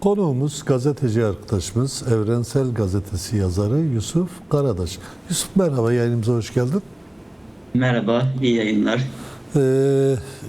Konuğumuz gazeteci arkadaşımız, Evrensel Gazetesi yazarı Yusuf Karadaş. Yusuf merhaba, yayınımıza hoş geldin. Merhaba, iyi yayınlar. Ee,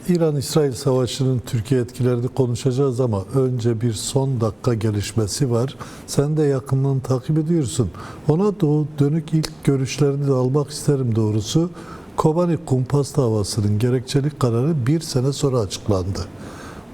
İran-İsrail Savaşı'nın Türkiye etkilerini konuşacağız ama önce bir son dakika gelişmesi var. Sen de yakından takip ediyorsun. Ona doğu dönük ilk görüşlerini de almak isterim doğrusu. Kobani kumpas davasının gerekçeli kararı bir sene sonra açıklandı.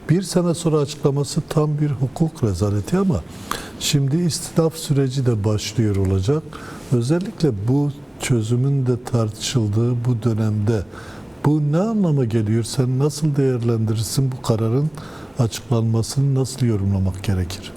Bir sene sonra açıklaması tam bir hukuk rezaleti ama şimdi istinaf süreci de başlıyor olacak. Özellikle bu çözümün de tartışıldığı bu dönemde bu ne anlama geliyor? Sen nasıl değerlendirirsin bu kararın açıklanmasını nasıl yorumlamak gerekir?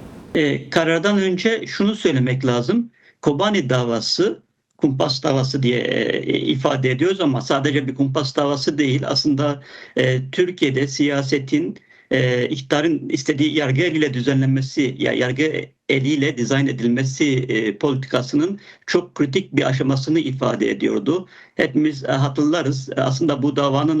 Ee, karardan önce şunu söylemek lazım. Kobani davası, kumpas davası diye e, ifade ediyoruz ama sadece bir kumpas davası değil. Aslında e, Türkiye'de siyasetin e, iktidarın istediği yargı eliyle düzenlenmesi, ya yargı eliyle dizayn edilmesi e, politikasının çok kritik bir aşamasını ifade ediyordu. Hepimiz e, hatırlarız. E, Aslında bu davanın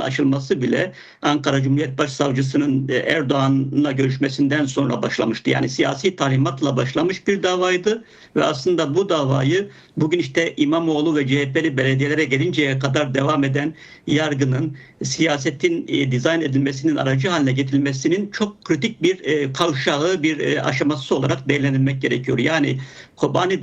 açılması bile Ankara Cumhuriyet Başsavcısının e, Erdoğan'la görüşmesinden sonra başlamıştı. Yani siyasi talimatla başlamış bir davaydı ve aslında bu davayı bugün işte İmamoğlu ve CHP'li belediyelere gelinceye kadar devam eden yargının siyasetin e, dizayn edilmesinin aracı haline getirilmesinin çok kritik bir e, kavşağı, bir e, aşaması olarak değerlendirilmek gerekiyor. Yani Kobani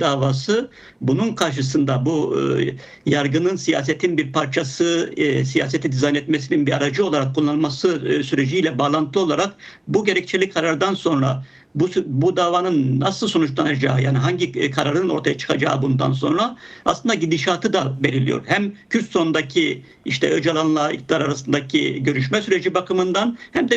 davası bunun karşısında bu e, yargının siyasetin bir parçası, e, siyaseti dizayn etmesinin bir aracı olarak kullanılması e, süreciyle bağlantılı olarak bu gerekçeli karardan sonra bu, bu davanın nasıl sonuçlanacağı yani hangi kararın ortaya çıkacağı bundan sonra aslında gidişatı da belirliyor. Hem Kürt sonundaki işte Öcalan'la iktidar arasındaki görüşme süreci bakımından hem de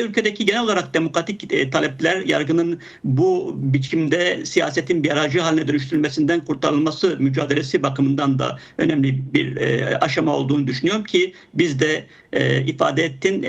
ülkedeki genel olarak demokratik e, talepler yargının bu biçimde siyasetin bir aracı haline dönüştürülmesinden kurtarılması mücadelesi bakımından da önemli bir e, aşama olduğunu düşünüyorum ki biz de e, ifade ettin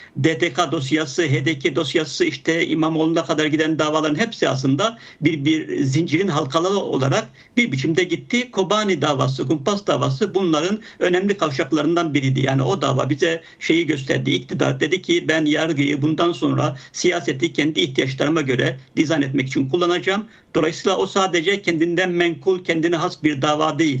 DTK dosyası, HDK dosyası işte İmamoğlu'na kadar giden davaların hepsi aslında bir bir zincirin halkaları olarak bir biçimde gitti. Kobani davası, kumpas davası bunların önemli kavşaklarından biriydi. Yani o dava bize şeyi gösterdi. İktidar dedi ki ben yargıyı bundan sonra siyaseti kendi ihtiyaçlarıma göre dizayn etmek için kullanacağım. Dolayısıyla o sadece kendinden menkul, kendine has bir dava değil.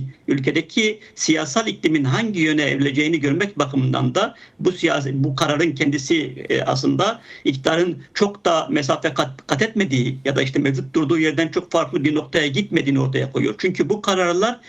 Ülkedeki siyasal iklimin hangi yöne evrileceğini görmek bakımından da bu siyasi bu kararın kendisi e, aslında iktidarın çok da mesafe kat, kat etmediği ya da işte mevcut durduğu yerden çok farklı bir noktaya gitmediğini ortaya koyuyor. Çünkü bu kararlar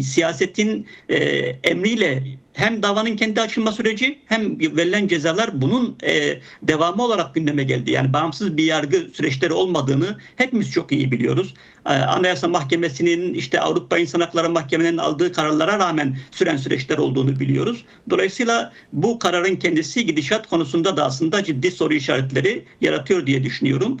siyasetin e, emriyle hem davanın kendi açılma süreci hem verilen cezalar bunun e, devamı olarak gündeme geldi. Yani bağımsız bir yargı süreçleri olmadığını hepimiz çok iyi biliyoruz. E, Anayasa Mahkemesi'nin işte Avrupa İnsan Hakları Mahkemelerinin aldığı kararlara rağmen süren süreçler olduğunu biliyoruz. Dolayısıyla bu kararın kendisi gidişat konusunda da aslında ciddi soru işaretleri yaratıyor diye düşünüyorum.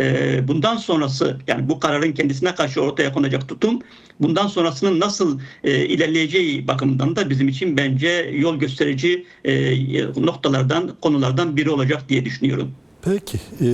E, bundan sonrası yani bu kararın kendisine karşı ortaya konacak tutum bundan sonrasının nasıl e, ilerleyeceği bakımından da bizim için bence yol gösterici e, noktalardan, konulardan biri olacak diye düşünüyorum. Peki, e,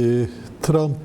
Trump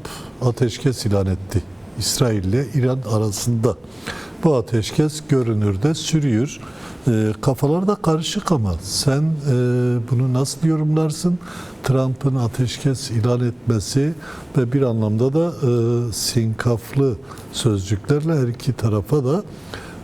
ateşkes ilan etti. İsrail ile İran arasında. Bu ateşkes görünürde sürüyor. E, kafalar da karışık ama sen e, bunu nasıl yorumlarsın? Trump'ın ateşkes ilan etmesi ve bir anlamda da e, sinkaflı sözcüklerle her iki tarafa da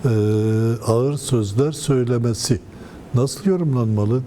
e, ağır sözler söylemesi nasıl yorumlanmalı?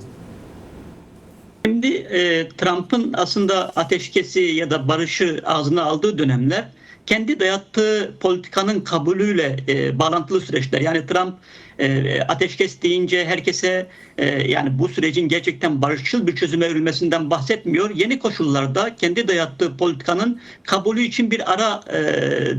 Şimdi e, Trump'ın aslında ateşkesi ya da barışı ağzına aldığı dönemler kendi dayattığı politikanın kabulüyle e, bağlantılı süreçler. Yani Trump e, ateşkes deyince herkese e, yani bu sürecin gerçekten barışçıl bir çözüme evrilmesinden bahsetmiyor. Yeni koşullarda kendi dayattığı politikanın kabulü için bir ara e,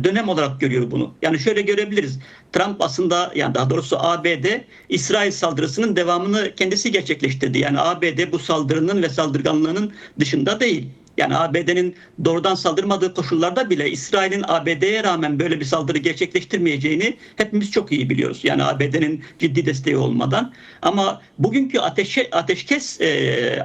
dönem olarak görüyor bunu. Yani şöyle görebiliriz. Trump aslında yani daha doğrusu ABD İsrail saldırısının devamını kendisi gerçekleştirdi. Yani ABD bu saldırının ve saldırganlığının dışında değil. Yani ABD'nin doğrudan saldırmadığı koşullarda bile İsrail'in ABD'ye rağmen böyle bir saldırı gerçekleştirmeyeceğini hepimiz çok iyi biliyoruz. Yani ABD'nin ciddi desteği olmadan. Ama bugünkü ateşe, ateşkes e,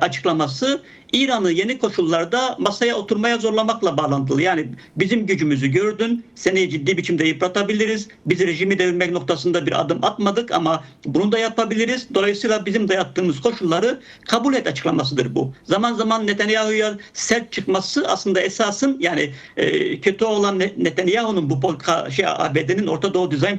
açıklaması İran'ı yeni koşullarda masaya oturmaya zorlamakla bağlantılı. Yani bizim gücümüzü gördün, seni ciddi biçimde yıpratabiliriz. Biz rejimi devirmek noktasında bir adım atmadık ama bunu da yapabiliriz. Dolayısıyla bizim dayattığımız koşulları kabul et açıklamasıdır bu. Zaman zaman Netanyahu'ya sert çıkması aslında esasın yani e, kötü olan Ne- Netanyahu'nun bu politika, şey ABD'nin Orta Doğu dizayn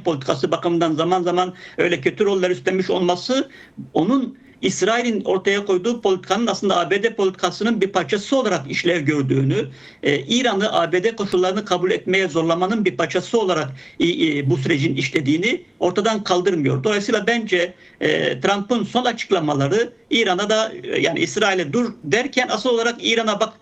politikası bakımından zaman zaman öyle kötü roller üstlenmiş olması onun İsrail'in ortaya koyduğu politikanın aslında ABD politikasının bir parçası olarak işlev gördüğünü, e, İran'ı ABD koşullarını kabul etmeye zorlamanın bir parçası olarak e, e, bu sürecin işlediğini ortadan kaldırmıyor. Dolayısıyla bence e, Trump'ın son açıklamaları İran'a da e, yani İsrail'e dur derken asıl olarak İran'a bak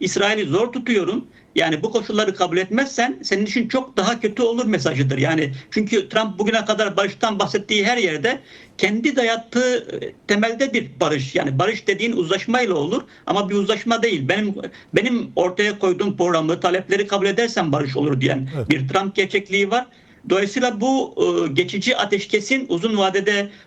İsrail'i zor tutuyorum. Yani bu koşulları kabul etmezsen senin için çok daha kötü olur mesajıdır. Yani çünkü Trump bugüne kadar barıştan bahsettiği her yerde kendi dayattığı e, temelde bir barış. Yani barış dediğin uzlaşmayla olur ama bir uzlaşma değil. Benim benim ortaya koyduğum programı, talepleri kabul edersen barış olur diyen Evet. bir Trump gerçekliği var. Dolayısıyla bu e, geçici ateşkesin uzun vadede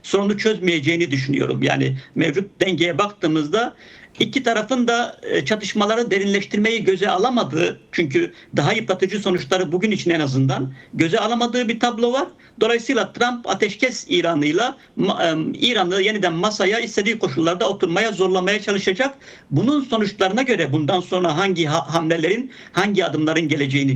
sorunu çözmeyeceğini düşünüyorum. Yani mevcut dengeye baktığımızda iki tarafın da e, çatışmaları derinleştirmeyi göze alamadığı çünkü daha yıpratıcı sonuçları bugün için en azından göze alamadığı bir tablo var. Dolayısıyla Trump ateşkes İran'ıyla ma- e, İran'ı yeniden masaya istediği koşullarda oturmaya zorlamaya çalışacak. Bunun sonuçlarına göre bundan sonra hangi ha- hamlelerin, hangi adımların geleceğini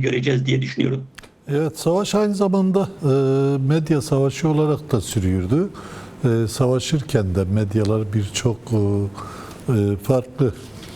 göreceğiz diye düşünüyorum. Evet, savaş aynı zamanda e, medya savaşı olarak da sürüyordu. Savaşırken de medyalar birçok farklı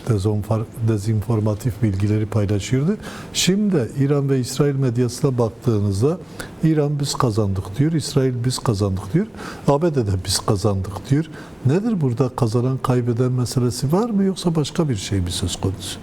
dezonfar- dezinformatif bilgileri paylaşıyordu. Şimdi İran ve İsrail medyasına baktığınızda İran biz kazandık diyor, İsrail biz kazandık diyor, ABD de biz kazandık diyor. Nedir burada kazanan kaybeden meselesi var mı yoksa başka bir şey mi söz konusu?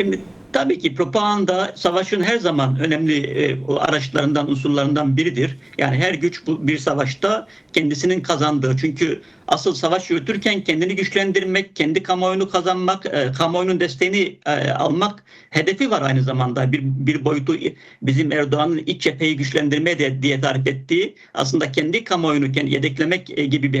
Şimdi tabii ki propaganda savaşın her zaman önemli e, araçlarından, unsurlarından biridir. Yani her güç bir savaşta kendisinin kazandığı. Çünkü asıl savaş yürütürken kendini güçlendirmek, kendi kamuoyunu kazanmak, e, kamuoyunun desteğini e, almak hedefi var aynı zamanda. Bir, bir boyutu bizim Erdoğan'ın iç cepheyi güçlendirme diye tarif ettiği aslında kendi kamuoyunu yedeklemek e, gibi bir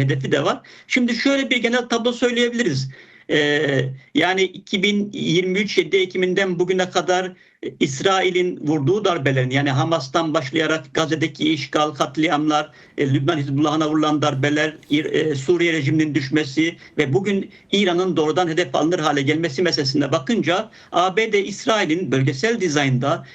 hedefi de var. Şimdi şöyle bir genel tablo söyleyebiliriz. Ee, yani 2023 7 Ekim'inden bugüne kadar e, İsrail'in vurduğu darbelerin yani Hamas'tan başlayarak Gazze'deki işgal, katliamlar, e, Lübnan Hizbullah'ına vurulan darbeler, e, Suriye rejiminin düşmesi ve bugün İran'ın doğrudan hedef alınır hale gelmesi meselesine bakınca ABD İsrail'in bölgesel dizaynda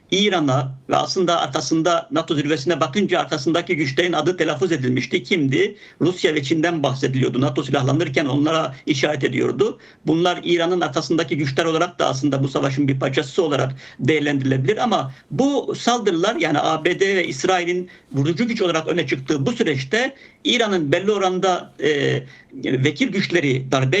İran'a ve aslında arkasında NATO zirvesine bakınca arkasındaki güçlerin adı telaffuz edilmişti. Kimdi? Rusya ve Çin'den bahsediliyordu. NATO silahlanırken onlara işaret ediyordu. Bunlar İran'ın arkasındaki güçler olarak da aslında bu savaşın bir parçası olarak değerlendirilebilir ama bu saldırılar yani ABD ve İsrail'in vurucu güç olarak öne çıktığı bu süreçte İran'ın belli oranda e, vekil güçleri darbe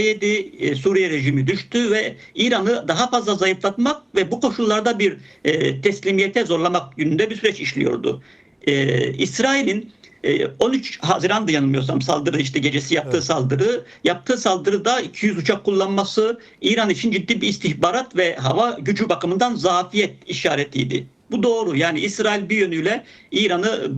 yedi, e, Suriye rejimi düştü ve İran'ı daha fazla zayıflatmak ve bu koşullarda bir e, teslimiyete zorlamak yönünde bir süreç işliyordu. E, İsrail'in e, 13 Haziran'da yanılmıyorsam saldırı işte gecesi yaptığı Evet. saldırı yaptığı saldırıda 200 uçak kullanması İran için ciddi bir istihbarat ve hava gücü bakımından zafiyet işaretiydi. Bu doğru. Yani İsrail bir yönüyle İran'ı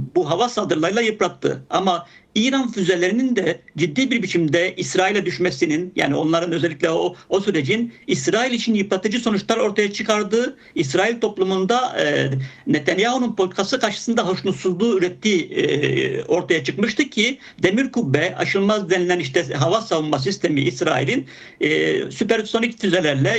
bu hava saldırılarıyla yıprattı. Ama İran füzelerinin de ciddi bir biçimde İsrail'e düşmesinin yani onların özellikle o, o sürecin İsrail için yıpratıcı sonuçlar ortaya çıkardığı, İsrail toplumunda e, Netanyahu'nun politikası karşısında hoşnutsuzluğu ürettiği e, ortaya çıkmıştı ki Demir Kubbe aşılmaz denilen işte hava savunma sistemi İsrail'in e, süpersonik füzelerle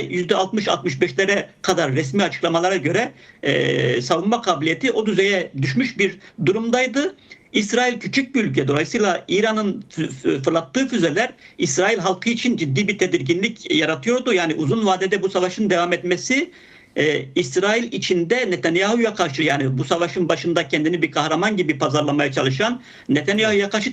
%60-65'lere kadar resmi açıklamalara göre e, savunma kabiliyeti o düzeye düşmüş bir durumdaydı. İsrail küçük bir ülke. Dolayısıyla İran'ın fı- fı- fırlattığı füzeler İsrail halkı için ciddi bir tedirginlik yaratıyordu. Yani uzun vadede bu savaşın devam etmesi e, İsrail içinde Netanyahu'ya karşı yani bu savaşın başında kendini bir kahraman gibi pazarlamaya çalışan Netanyahu'ya karşı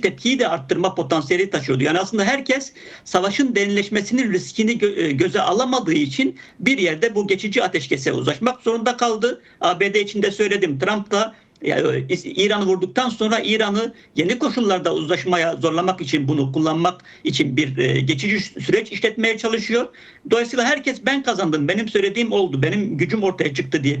tepkiyi de arttırma potansiyeli taşıyordu. Yani aslında herkes savaşın derinleşmesinin riskini gö- e, göze alamadığı için bir yerde bu geçici ateşkese uzlaşmak zorunda kaldı. ABD için de söyledim. Trump da yani İran'ı vurduktan sonra İran'ı yeni koşullarda uzlaşmaya zorlamak için bunu kullanmak için bir e, geçici süreç işletmeye çalışıyor. Dolayısıyla herkes ben kazandım, benim söylediğim oldu, benim gücüm ortaya çıktı diye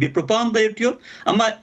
bir propaganda yürütüyor. Ama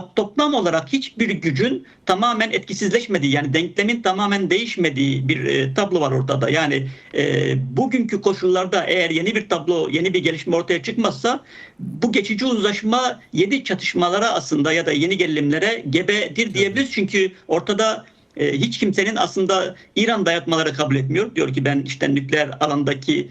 toplam olarak hiçbir gücün tamamen etkisizleşmediği yani denklemin tamamen değişmediği bir e, tablo var ortada. Yani e, bugünkü koşullarda eğer yeni bir tablo, yeni bir gelişme ortaya çıkmazsa bu geçici uzlaşma yeni çatışmalara aslında ya da yeni gerilimlere gebedir diyebiliriz. Çünkü ortada e, hiç kimsenin aslında İran dayatmaları kabul etmiyor. Diyor ki ben işte nükleer alandaki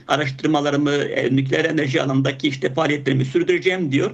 araştırmalarımı, e, nükleer enerji alanındaki işte faaliyetlerimi sürdüreceğim diyor.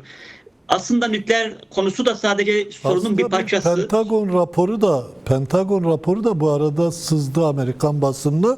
Aslında nükleer konusu da sadece sorunun Aslında bir parçası. Pentagon raporu da Pentagon raporu da bu arada sızdı Amerikan basınına.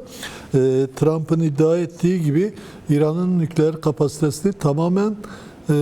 Ee, Trump'ın iddia ettiği gibi İran'ın nükleer kapasitesini tamamen e,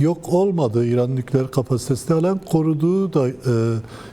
yok olmadı. İran nükleer kapasitesini halen koruduğu da e,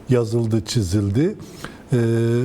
yazıldı, çizildi. E, o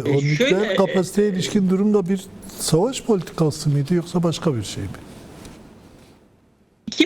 E, nükleer şöyle, kapasiteye ilişkin durumda bir savaş politikası mıydı yoksa başka bir şey mi?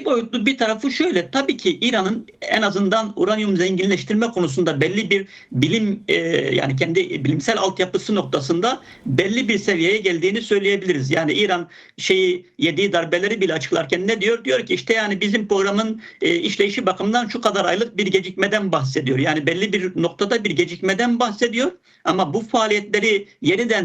Boyutlu bir tarafı şöyle. Tabii ki İran'ın en azından uranyum zenginleştirme konusunda belli bir bilim e, yani kendi bilimsel altyapısı noktasında belli bir seviyeye geldiğini söyleyebiliriz. Yani İran şeyi yediği darbeleri bile açıklarken ne diyor? Diyor ki işte yani bizim programın e, işleyişi bakımından şu kadar aylık bir gecikmeden bahsediyor. Yani belli bir noktada bir gecikmeden bahsediyor ama bu faaliyetleri yeniden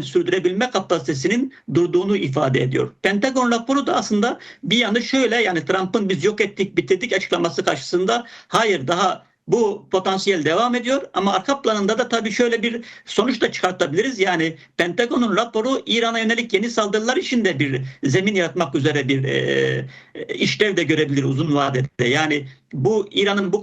sürdürebilme kapasitesinin durduğunu ifade ediyor. Pentagon raporu da aslında bir yanı şöyle yani Trump'ın biz yok ettik bitirdik açıklaması karşısında hayır daha bu potansiyel devam ediyor ama arka planında da tabii şöyle bir sonuç da çıkartabiliriz. Yani Pentagon'un raporu İran'a yönelik yeni saldırılar için de bir zemin yaratmak üzere bir e, e, işlev de görebilir uzun vadede. Yani bu İran'ın bu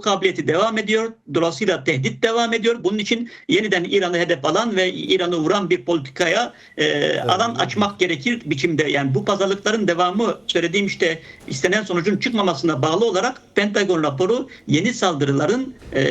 kabiliyeti devam ediyor. Dolayısıyla tehdit devam ediyor. Bunun için yeniden İran'ı hedef alan ve İran'ı vuran bir politikaya e, alan açmak gerekir biçimde. Yani bu pazarlıkların devamı söylediğim işte istenen sonucun çıkmamasına bağlı olarak Pentagon raporu yeni saldırıların e,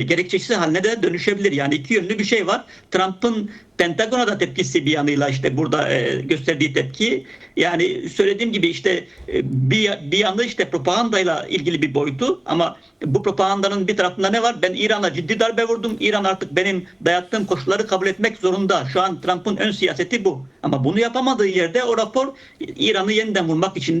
gerekçesi haline de dönüşebilir. Yani iki yönlü bir şey var. Trump'ın Pentagon'a da tepkisi bir yanıyla işte burada e, gösterdiği tepki. Yani söylediğim gibi işte e, bir, bir yanı işte propagandayla ilgili bir boyutu ama bu propagandanın bir tarafında ne var? Ben İran'a ciddi darbe vurdum. İran artık benim dayattığım koşulları kabul etmek zorunda. Şu an Trump'ın ön siyaseti bu. Ama bunu yapamadığı yerde o rapor İran'ı yeniden vurmak için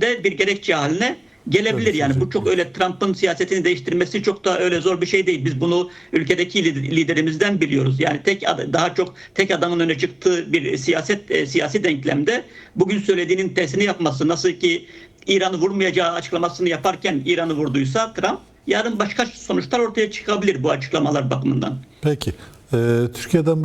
de bir gerekçe haline gelebilir. Yani bu çok öyle Trump'ın siyasetini değiştirmesi çok da öyle zor bir şey değil. Biz bunu ülkedeki lider- liderimizden biliyoruz. Yani tek daha çok tek adamın öne çıktığı bir siyaset e, siyasi denklemde bugün söylediğinin tersini yapması nasıl ki İran'ı vurmayacağı açıklamasını yaparken İran'ı vurduysa Trump yarın başka sonuçlar ortaya çıkabilir bu açıklamalar bakımından. Peki. Ee, Türkiye'den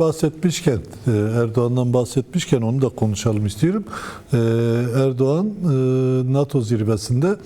bahsetmişken, e, Erdoğan'dan bahsetmişken onu da konuşalım istiyorum. Ee, Erdoğan e, NATO zirvesinde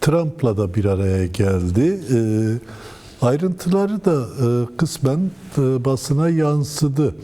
Trump'la da bir araya geldi. Ee, ayrıntıları da e, kısmen basına yansıdı.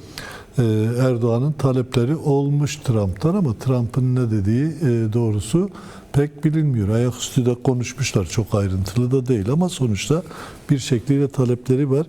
Erdoğan'ın talepleri olmuş Trump'tan ama Trump'ın ne dediği doğrusu pek bilinmiyor. Ayaküstü de konuşmuşlar çok ayrıntılı da değil ama sonuçta bir şekliyle talepleri var.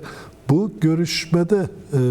Bu görüşmede e,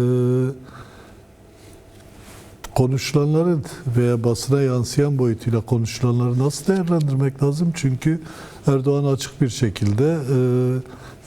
konuşulanların veya basına yansıyan boyutuyla konuşulanları nasıl değerlendirmek lazım? Çünkü Erdoğan açık bir şekilde e,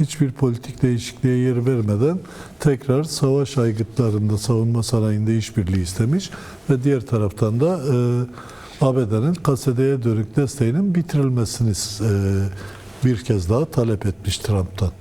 hiçbir politik değişikliğe yer vermeden tekrar savaş aygıtlarında savunma sanayinde işbirliği istemiş ve diğer taraftan da e, ABD'nin KSD'ye dönük desteğinin bitirilmesini e, bir kez daha talep etmiş Trump'tan.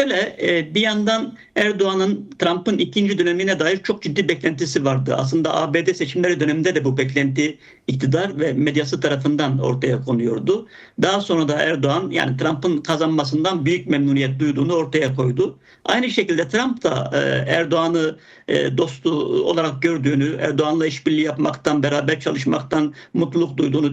Şöyle e, bir yandan Erdoğan'ın Trump'ın ikinci dönemine dair çok ciddi beklentisi vardı. Aslında ABD seçimleri döneminde de bu beklenti iktidar ve medyası tarafından ortaya konuyordu. Daha sonra da Erdoğan yani Trump'ın kazanmasından büyük memnuniyet duyduğunu ortaya koydu. Aynı şekilde Trump da e, Erdoğan'ı e, dostu olarak gördüğünü, Erdoğan'la işbirliği yapmaktan, beraber çalışmaktan mutluluk duyduğunu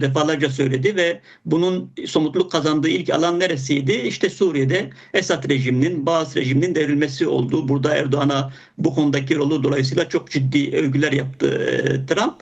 defalarca söyledi ve bunun somutluk kazandığı ilk alan neresiydi? İşte Suriye'de Esad rejiminin, Bağız rejiminin devrilmesi oldu. Burada Erdoğan'a bu konudaki rolü dolayısıyla çok ciddi övgüler yaptı e, Trump.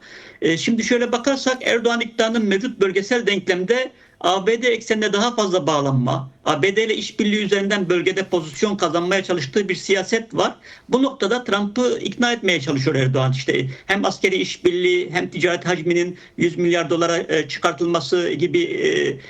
E, Şimdi şöyle bakarsak Erdoğan iktidarının mevcut bölgesel denklemde ABD eksenine daha fazla bağlanma, ABD ile işbirliği üzerinden bölgede pozisyon kazanmaya çalıştığı bir siyaset var. Bu noktada Trump'ı ikna etmeye çalışıyor Erdoğan. İşte hem askeri işbirliği hem ticaret hacminin 100 milyar dolara e, çıkartılması gibi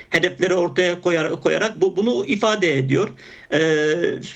hedefleri ortaya koyar, koyarak bu bunu ifade ediyor. E,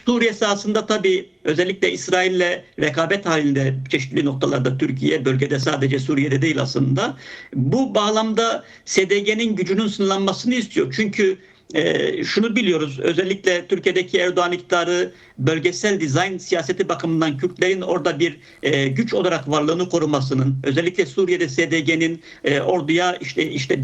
Suriye sahasında tabii özellikle İsrail'le rekabet halinde çeşitli noktalarda Türkiye bölgede sadece Suriye'de değil aslında. Bu bağlamda SDG'nin gücünün sınırlanmasını istiyor. Çünkü e, şunu biliyoruz. Özellikle Türkiye'deki Erdoğan iktidarı bölgesel dizayn siyaseti bakımından Kürtlerin orada bir e, güç olarak varlığını korumasının, özellikle Suriye'de SDG'nin e, orduya işte işte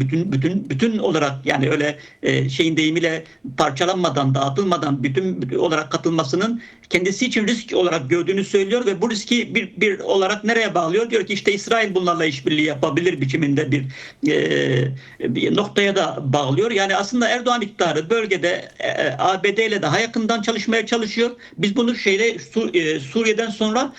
bütün bütün bütün olarak yani öyle e, şeyin deyimiyle parçalanmadan, dağıtılmadan bütün, bütün olarak katılmasının kendisi için risk olarak gördüğünü söylüyor ve bu riski bir bir olarak nereye bağlıyor? Diyor ki işte İsrail bunlarla işbirliği yapabilir biçiminde bir, e, bir noktaya da bağlıyor. Yani aslında Erdoğan iktidarı bölgede e, ABD ile daha yakından çalışmaya çalışıyor. Biz bunu şeyle Su- e, Suriye'den sonra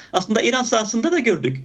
aslında İran sahasında da gördük.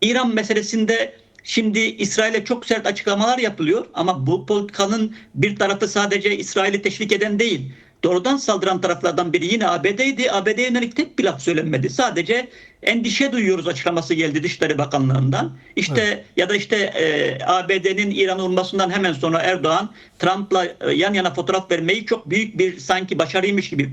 İran meselesinde şimdi İsrail'e çok sert açıklamalar yapılıyor ama bu politikanın bir tarafı sadece İsrail'i teşvik eden değil. Doğrudan saldıran taraflardan biri yine ABD'ydi. ABD'ye yönelik tek bir laf söylenmedi. Sadece endişe duyuyoruz açıklaması geldi Dışişleri Bakanlığı'ndan. İşte ya da işte e, ABD'nin İran olmasından hemen sonra Erdoğan Trump'la e, yan yana fotoğraf vermeyi çok büyük bir sanki başarıymış gibi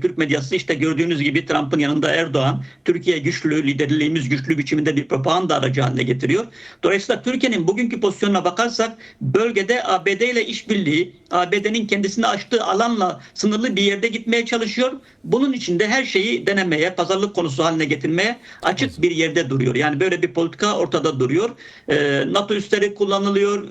Türk medyası işte gördüğünüz gibi Trump'ın yanında Erdoğan Türkiye güçlü, liderliğimiz güçlü biçiminde bir propaganda aracı haline getiriyor. Dolayısıyla Türkiye'nin bugünkü pozisyonuna bakarsak bölgede ABD ile işbirliği, ABD'nin kendisine açtığı alanla sınırlı bir yerde gitmeye çalışıyor. Bunun için de her şeyi denemeye, pazarlık konusu haline getirmeye açık bir yerde duruyor. Yani böyle bir politika ortada duruyor. Ee, NATO üsleri kullanılıyor.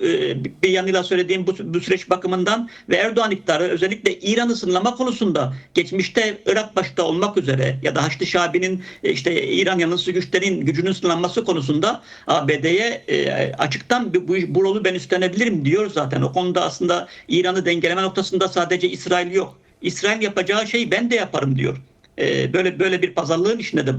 Ee, bir yanıyla söylediğim bu, bu süreç bakımından ve Erdoğan iktidarı özellikle İran'ı sınırlama konusunda geçmişte Irak başta olmak üzere ya da Haçlı Şabi'nin e, işte İran yanlısı güçlerin gücünün sınırlanması konusunda ABD'ye e, açıktan bu, bu rolü ben üstlenebilirim diyor zaten. O konuda aslında İran'ı dengeleme noktasında sadece İsrail yok. İsrail yapacağı şeyi ben de yaparım diyor. Ee, böyle böyle bir pazarlığın içinde de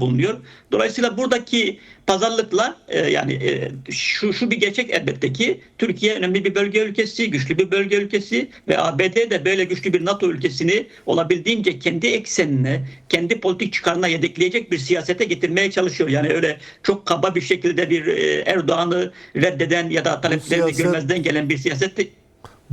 bulunuyor. Dolayısıyla buradaki pazarlıkla e, yani e, şu şu bir gerçek elbette ki Türkiye önemli bir bölge ülkesi, güçlü bir bölge ülkesi ve ABD de böyle güçlü bir NATO ülkesini olabildiğince kendi eksenine, kendi politik çıkarına yedekleyecek bir siyasete getirmeye çalışıyor. Yani öyle çok kaba bir şekilde bir e, Erdoğan'ı reddeden ya da taleplerini siyaset- görmezden gelen bir siyaset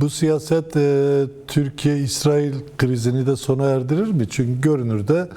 Bu siyaset e, Türkiye-İsrail krizini de sona erdirir mi? Çünkü görünürde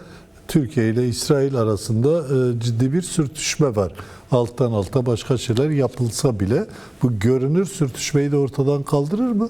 Türkiye ile İsrail arasında e, ciddi bir sürtüşme var. Alttan alta başka şeyler yapılsa bile bu görünür sürtüşmeyi de ortadan kaldırır mı?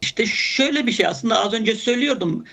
İşte şöyle bir şey aslında az önce söylüyordum.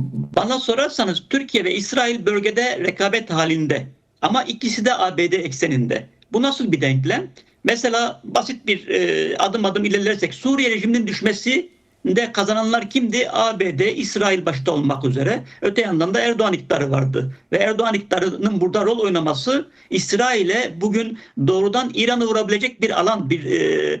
Bana sorarsanız Türkiye ve İsrail bölgede rekabet halinde ama ikisi de ABD ekseninde. Bu nasıl bir denklem? Mesela basit bir e, adım adım ilerlersek Suriye rejiminin düşmesi de kazananlar kimdi? ABD, İsrail başta olmak üzere. Öte yandan da Erdoğan iktidarı vardı. Ve Erdoğan iktidarının burada rol oynaması İsrail'e bugün doğrudan İran'ı vurabilecek bir alan, bir e,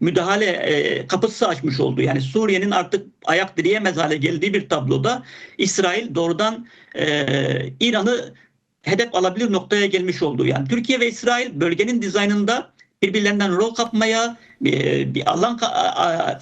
müdahale e, kapısı açmış oldu. Yani Suriye'nin artık ayak direyemez hale geldiği bir tabloda İsrail doğrudan e, İran'ı hedef alabilir noktaya gelmiş oldu. Yani Türkiye ve İsrail bölgenin dizaynında birbirlerinden rol kapmaya, bir alan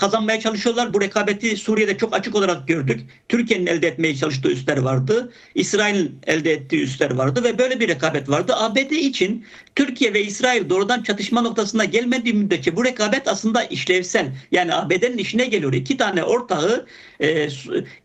kazanmaya çalışıyorlar. Bu rekabeti Suriye'de çok açık olarak gördük. Türkiye'nin elde etmeye çalıştığı üsler vardı. İsrail'in elde ettiği üsler vardı ve böyle bir rekabet vardı. ABD için Türkiye ve İsrail doğrudan çatışma noktasına gelmediği müddetçe bu rekabet aslında işlevsel. Yani ABD'nin işine geliyor. İki tane ortağı e,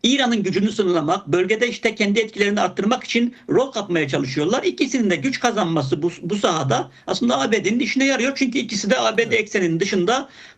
İran'ın gücünü sınırlamak, bölgede işte kendi etkilerini arttırmak için rol kapmaya çalışıyorlar. İkisinin de güç kazanması bu, bu sahada aslında ABD'nin işine yarıyor. Çünkü ikisi de ABD ekseninin dışında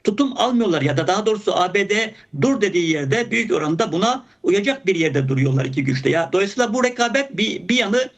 tutum almıyorlar ya da daha doğrusu ABD dur dediği yerde büyük oranda buna uyacak bir yerde duruyorlar iki güçte. Ya dolayısıyla bu rekabet bir, bir yanı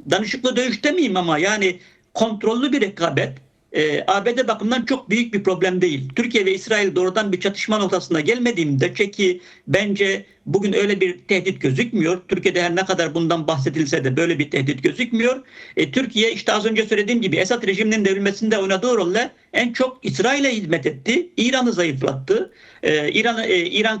danışıklı dövüş demeyeyim ama yani kontrollü bir rekabet e, ABD bakımından çok büyük bir problem değil. Türkiye ve İsrail doğrudan bir çatışma noktasına gelmediğimde ki bence bugün öyle bir tehdit gözükmüyor. Türkiye'de her ne kadar bundan bahsedilse de böyle bir tehdit gözükmüyor. E, Türkiye işte az önce söylediğim gibi Esad rejiminin devrilmesinde oynadığı rolle en çok İsrail'e hizmet etti. İran'ı zayıflattı. E, İran, e, İran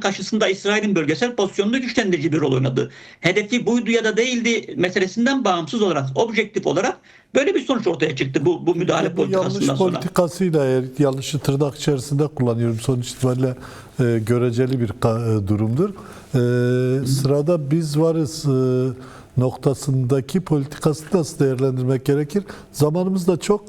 karşısında İsrail'in bölgesel pozisyonunu güçlendirici bir rol oynadı. Hedefi buydu ya da değildi meselesinden bağımsız olarak, objektif olarak böyle bir sonuç ortaya çıktı bu, bu müdahale Bu yanlış politikasından sonra. politikasıyla eğer yanlışı tırnak içerisinde kullanıyorum sonuç itibariyle e, göreceli bir e, durumdur. E, sırada biz varız e, noktasındaki politikası nasıl değerlendirmek gerekir? Zamanımız da çok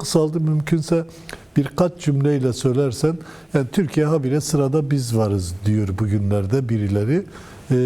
kısaldı. Mümkünse birkaç cümleyle söylersen yani Türkiye habire sırada biz varız diyor bugünlerde birileri. E,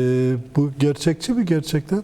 bu gerçekçi mi gerçekten?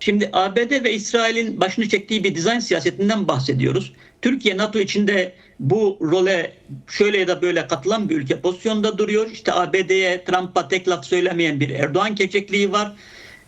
Şimdi ABD ve İsrail'in başını çektiği bir dizayn siyasetinden bahsediyoruz. Türkiye NATO içinde bu role şöyle ya da böyle katılan bir ülke pozisyonda duruyor. İşte ABD'ye Trump'a tek laf söylemeyen bir Erdoğan gerçekliği var.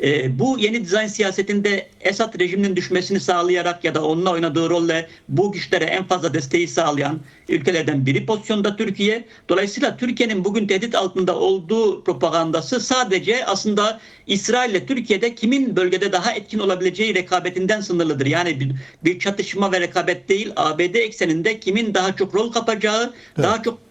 E, bu yeni dizayn siyasetinde Esad rejiminin düşmesini sağlayarak ya da onunla oynadığı rolle bu güçlere en fazla desteği sağlayan ülkelerden biri pozisyonda Türkiye. Dolayısıyla Türkiye'nin bugün tehdit altında olduğu propagandası sadece aslında İsrail ile Türkiye'de kimin bölgede daha etkin olabileceği rekabetinden sınırlıdır. Yani bir, bir çatışma ve rekabet değil ABD ekseninde kimin daha çok rol kapacağı, daha çok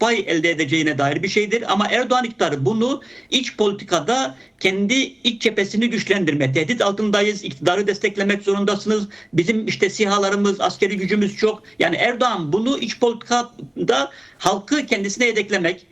pay elde edeceğine dair bir şeydir. Ama Erdoğan iktidarı bunu iç politikada kendi iç cephesini güçlendirme. Tehdit altındayız, iktidarı desteklemek zorundasınız. Bizim işte sihalarımız, askeri gücümüz çok. Yani Erdoğan bunu iç politikada halkı kendisine yedeklemek,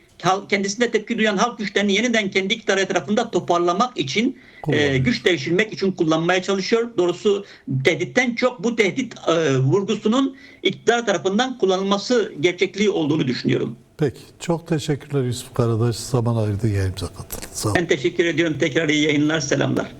kendisine tepki duyan halk güçlerini yeniden kendi iktidarı etrafında toparlamak için e, güç devşirmek için kullanmaya çalışıyor. Doğrusu tehditten çok bu tehdit e, vurgusunun iktidar tarafından kullanılması gerçekliği olduğunu düşünüyorum. Peki. Çok teşekkürler Yusuf Karadaş. Zaman ayırdı yayınımıza katıldın. Sağ ol. Ben teşekkür ediyorum. Tekrar iyi yayınlar, selamlar.